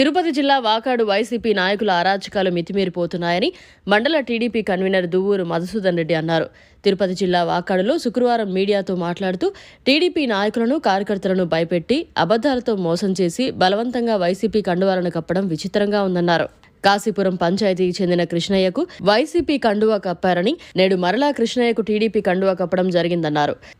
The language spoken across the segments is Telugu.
తిరుపతి జిల్లా వాకాడు వైసీపీ నాయకుల అరాచకాలు మితిమీరిపోతున్నాయని మండల టీడీపీ కన్వీనర్ దువ్వూరు మధుసూదన్ రెడ్డి అన్నారు. తిరుపతి జిల్లా వాకాడులో శుక్రవారం మీడియాతో మాట్లాడుతూ టీడీపీ నాయకులను కార్యకర్తలను భయపెట్టి అబద్దాలతో మోసం చేసి బలవంతంగా వైసీపీ కండువాలను కప్పడం విచిత్రంగా ఉందన్నారు. కాశీపురం పంచాయతీకి చెందిన కృష్ణయ్యకు వైసీపీ కండువా కప్పారని నేడు మరలా కృష్ణయ్యకు టీడీపీ కండువా కప్పడం జరిగిందన్నారు.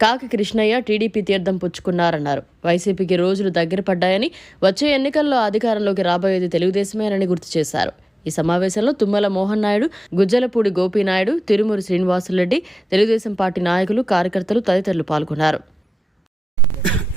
కాకి కృష్ణయ్య టీడీపీ తీర్థం పుచ్చుకున్నారన్నారు. వైసీపీకి రోజులు దగ్గర పడ్డాయని వచ్చే ఎన్నికల్లో అధికారంలోకి రాబోయేది తెలుగుదేశమేనని గుర్తు చేశారు. ఈ సమావేశంలో తుమ్మల మోహన్ నాయుడు గుజ్జలపూడి గోపీనాయుడు తిరుమూరి శ్రీనివాసులరెడ్డి తెలుగుదేశం పార్టీ నాయకులు కార్యకర్తలు తదితరులు పాల్గొన్నారు.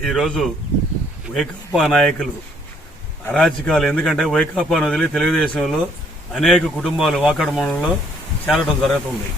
ఈరోజు వైకాపా నాయకులు అరాచకాలు. ఎందుకంటే వైకాపాను వదిలి తెలుగుదేశంలో అనేక కుటుంబాలు వాకడమండలంలో చేరడం జరుగుతుంది.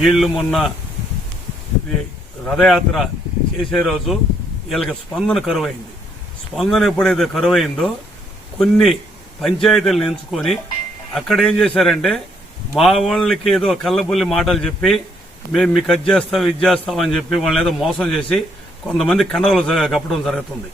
వీళ్ళు మొన్న రథయాత్ర చేసే రోజు వీళ్ళకి స్పందన కరువైంది. స్పందన ఎప్పుడైతే కరువైందో కొన్ని పంచాయతీలను ఎంచుకొని అక్కడ ఏం చేశారంటే మా వాళ్ళకి ఏదో కళ్ళబుల్లి మాటలు చెప్పి మేము మీకు అది చేస్తాం ఇది చేస్తాం అని చెప్పి వాళ్ళని ఏదో మోసం చేసి కొంతమంది కండవలు కప్పడం జరుగుతుంది.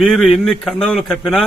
మీరు ఎన్ని కండవలు కప్పినా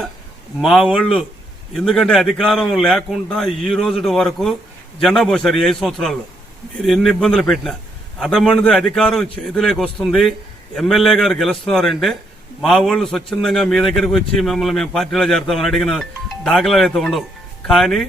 మా వాళ్ళు ఎందుకంటే అధికారం లేకుండా ఈ రోజు వరకు జెండా పోశారు ఈ ఐదు సంవత్సరాల్లో. మీరు ఎన్ని ఇబ్బందులు పెట్టినా. అటమనిది అధికారం చేతిలోకి వస్తుంది. ఎమ్మెల్యే గారు గెలుస్తున్నారంటే మా వాళ్ళు స్వచ్ఛందంగా మీ దగ్గరికి వచ్చి మిమ్మల్ని మేము పార్టీలో చేరతామని అడిగిన దాఖలాలు అయితే ఉండవు. కానీ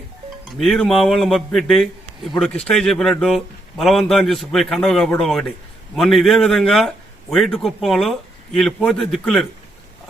మీరు మా వాళ్ళని మప్పిపెట్టి ఇప్పుడు కిష్టయ్య చెప్పినట్టు బలవంతాన్ని తీసుకుపోయి కండవ కాబట్టి ఒకటి. మొన్న ఇదే విధంగా వైటు కుప్పంలో వీళ్ళు పోతే దిక్కులేరు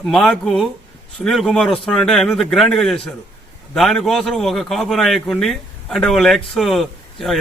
మాకు సునీల్ కుమార్ వస్తున్నాడంటే ఆయన మీద గ్రాండ్గా చేశారు. దానికోసం ఒక కాపు నాయకుడిని అంటే వాళ్ళ ఎక్స్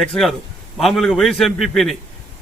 ఎక్స్ కాదు మామూలుగా వైస్ ఎంపీపీని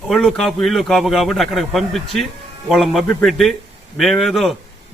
వాళ్ళు కాపు వీళ్ళు కాపు కాబట్టి అక్కడికి పంపించి వాళ్ళ మబ్బిపెట్టి పెట్టి మేమేదో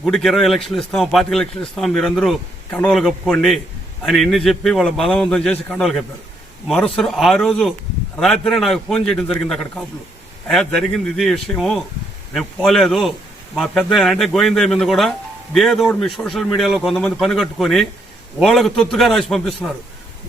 గుడికి ఇరవై లక్షలు ఇస్తాం పాతిక లక్షలు ఇస్తాం మీరందరూ కండవలు కప్పుకోండి అని ఇన్ని చెప్పి వాళ్ళ బలవంతం చేసి కండవలు కప్పారు. మరుసరు ఆ రోజు రాత్రి నాకు ఫోన్ చేయడం జరిగింది అక్కడ కాపులు. అయ్యా జరిగింది ఇది విషయము మేము పోలేదు. మా పెద్ద అంటే గోవిందయ్య మీద కూడా దేదోడు మీ సోషల్ మీడియాలో కొంతమంది పని కట్టుకొని వాళ్ళకు తొత్తుగా రాసి పంపిస్తున్నారు.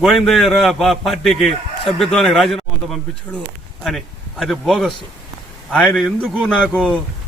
గోవిందయ్య పార్టీకి సభ్యత్వానికి రాజీనామాతో పంపించాడు అని. అది బోగస్. ఆయన ఎందుకు నాకు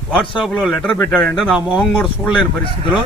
వాట్సాప్లో లెటర్ పెట్టాడంటే నా మొహం కూడా చూడలేని పరిస్థితిలో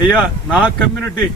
అయ్యా నా కమ్యూనిటీ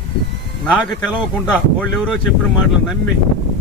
నాకు తెలవకుండా వాళ్ళు ఎవరో చెప్పిన మాటలు నమ్మి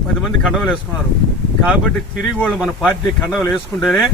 పది మంది కండవలు వేసుకున్నారు. కాబట్టి తిరిగి వాళ్ళు మన పార్టీ కండవలు వేసుకుంటేనే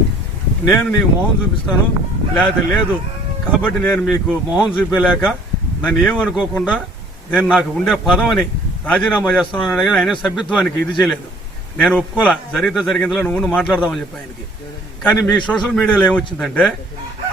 నేను నీకు మొహం చూపిస్తాను. లేదా లేదు కాబట్టి నేను మీకు మొహం చూపేలేక నన్ను ఏమనుకోకుండా నేను నాకు ఉండే పదవిని రాజీనామా చేస్తున్నాను అడిగిన ఆయన సభ్యత్వానికి ఇది చేయలేదు. నేను ఒప్పుకోలే. జరిగితే జరిగిందిలో నువ్వు మాట్లాడదామని చెప్పి ఆయనకి. కానీ మీ సోషల్ మీడియాలో ఏమొచ్చిందంటే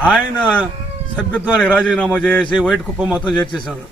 ఆయన సభ్యత్వానికి రాజీనామా చేసి వైట్ కుప్పం మొత్తం చేర్చేశారు.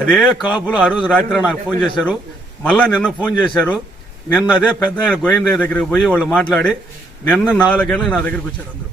అదే కాపులు ఆ రోజు రాత్రి నాకు ఫోన్ చేశారు. మళ్ళా నిన్న ఫోన్ చేశారు. నిన్న అదే పెద్ద ఆయన గోవిందయ్య దగ్గరికి పోయి వాళ్ళు మాట్లాడి నిన్న నాలుగేళ్ళకి నా దగ్గరికి వచ్చారు అందరూ.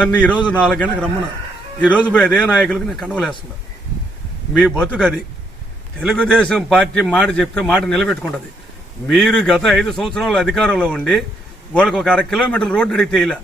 నన్ను ఈరోజు రోజు నాలుగేళ్ళకి రమ్మన్నారు. ఈ రోజు పోయి అదే నాయకులకు నేను కండవలేస్తున్నా. మీ బతుకు అది తెలుగుదేశం పార్టీ మాట చెప్తే మాట నిలబెట్టుకుంటది. మీరు గత ఐదు సంవత్సరాలు అధికారంలో ఉండి వాళ్ళకి ఒక అర కిలోమీటర్ రోడ్డు అడిగితే ఇలా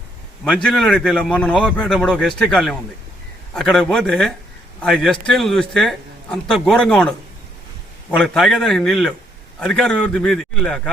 మంచినీళ్ళు అడిగితే ఇలా మొన్న నోవాపేట ఒక ఎస్టీ కాలనీ ఉంది. అక్కడికి పోతే ఆ ఎస్టీలను చూస్తే అంత ఘోరంగా ఉండదు. వాళ్ళకి తాగేదానికి నీళ్ళు లేవు. అధికారం ఎవరిది? మీది. నీళ్ళు లేక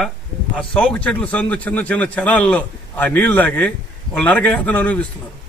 ఆ సౌకు చెట్లు సందు చిన్న చిన్న చెరాల్లో ఆ నీళ్ళు తాగి వాళ్ళు నరకయాతను అనుభవిస్తున్నారు.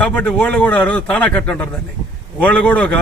కాబట్టి వాళ్ళు కూడా ఆ రోజు తానా కట్టుంటారు దాన్ని. వాళ్ళు కూడా ఒక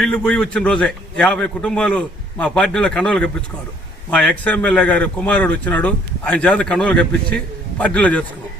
ఇళ్ళు పోయి వచ్చిన రోజే యాభై కుటుంబాలు మా పార్టీలో కండవలు కప్పించుకున్నారు. మా ఎక్స్ ఎమ్మెల్యే గారు కుమారుడు వచ్చినాడు ఆయన చేత కండవలు కప్పించి పార్టీలో చేర్చుకున్నాం.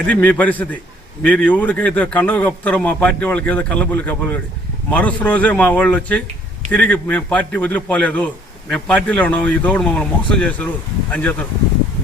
అది మీ పరిస్థితి. మీరు ఎవరికైతే కండవ కప్పుతారో మా పార్టీ వాళ్ళకి ఏదో కళ్ళబుల్లి కప్పలు మరుస రోజే మా వాళ్ళు వచ్చి తిరిగి మేము పార్టీ వదిలిపోలేదు. మేము పార్టీలో ఉన్నాం ఈ దోడు మమ్మల్ని మోసం చేశారు అని చెప్తారు.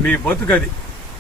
మీ బతుకది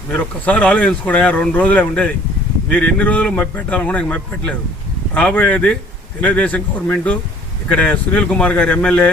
మీరు ఒక్కసారి ఆలోచించుకోండి రెండు రోజులే ఉండేది. మీరు ఎన్ని రోజులు మప్పెట్టాలనుకున్నా ఇంక మప్పెట్టలేదు రాబోయేది తెలుగుదేశం గవర్నమెంట్ ఇక్కడ సునీల్ కుమార్ గారు ఎమ్మెల్యే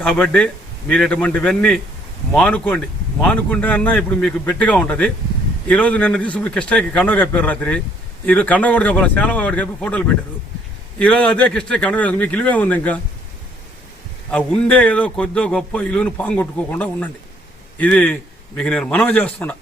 కాబట్టి మీరు ఇటువంటివన్నీ మానుకోండి. మానుకుంటే అన్నా ఇప్పుడు మీకు బెట్టిగా ఉంటుంది. ఈరోజు నిన్న తీసుకుని కిష్టకి కండవ కప్పారు రాత్రి. ఈ రోజు కండవ కూడా కప్పారు. చాలా వాడు కప్పి ఫోటోలు పెట్టారు. ఈ రోజు అదే కిష్టయ్య కండవ మీకు ఇలువే ఉంది ఇంకా. ఆ ఉండే ఏదో కొద్దో గొప్ప ఇలువను పాంగొట్టుకోకుండా ఉండండి. ఇది మీకు నేను మనవి చేస్తున్నా.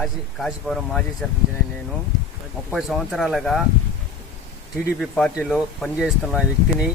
కాశీ కాశీపురం మాజీ సర్పంచ్ నేను. ముప్పై సంవత్సరాలుగా టీడీపీ పార్టీలో పనిచేస్తున్న వ్యక్తిని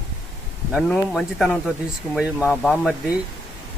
నన్ను మంచితనంతో తీసుకుపోయి మా బామ్మర్ది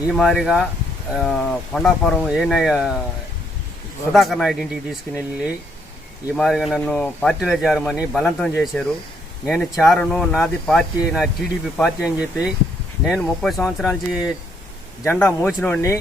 ఈ మాదిరిగా కొండాపురం ఏ సుధాకర్ నాయుడు ఇంటికి తీసుకుని వెళ్ళి ఈ మాదిరిగా నన్ను పార్టీలో చేరమని బలవంతం చేశారు. నేను చేరను నాది పార్టీ నా టీడీపీ పార్టీ అని చెప్పి నేను ముప్పై సంవత్సరాల నుంచి జెండా మోచినోడిని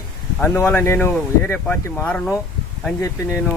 అందువల్ల నేను వేరే పార్టీ మారను. అని చెప్పి నేను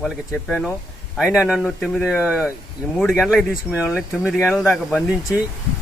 వాళ్ళకి చెప్పాను. అయినా నన్ను తొమ్మిది ఈ మూడు గంటలకు తీసుకునే వాళ్ళని తొమ్మిది గంటల దాకా బంధించి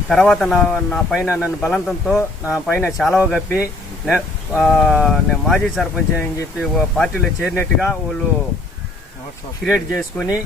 తర్వాత నా నా పైన నన్ను బలవంతంతో నా పైన చాలవ కప్పి నేను మాజీ సర్పంచ్ అని చెప్పి పార్టీలో చేరినట్టుగా వాళ్ళు క్రియేట్ చేసుకొని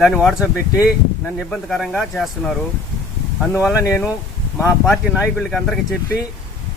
దాన్ని వాట్సాప్ పెట్టి నన్ను ఇబ్బందికరంగా చేస్తున్నారు. అందువల్ల నేను మా పార్టీ నాయకులకి అందరికీ చెప్పి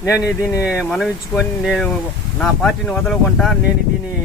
నేను దీన్ని మనవించుకొని నేను నా పార్టీని వదలకుండా నేను దీన్ని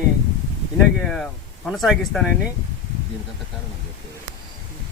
కొనసాగిస్తానని.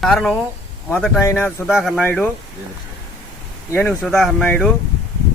కారణం మొదట ఆయన సుధాకర్ నాయుడు ఏనుగు సుధాకర్ నాయుడు.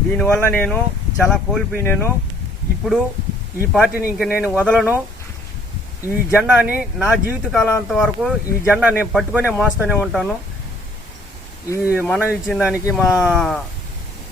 దీనివల్ల నేను చాలా కోల్పోయినాను. ఇప్పుడు ఈ పార్టీని ఇంక నేను వదలను. ఈ జెండాని నా జీవిత కాలాంత వరకు ఈ జెండా నేను పట్టుకునే మోస్తూనే ఉంటాను. ఈ మనం ఇచ్చిన దానికి మా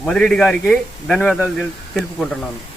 మదిరెడ్డి గారికి ధన్యవాదాలు తెలు- తెలుపుకుంటున్నాను.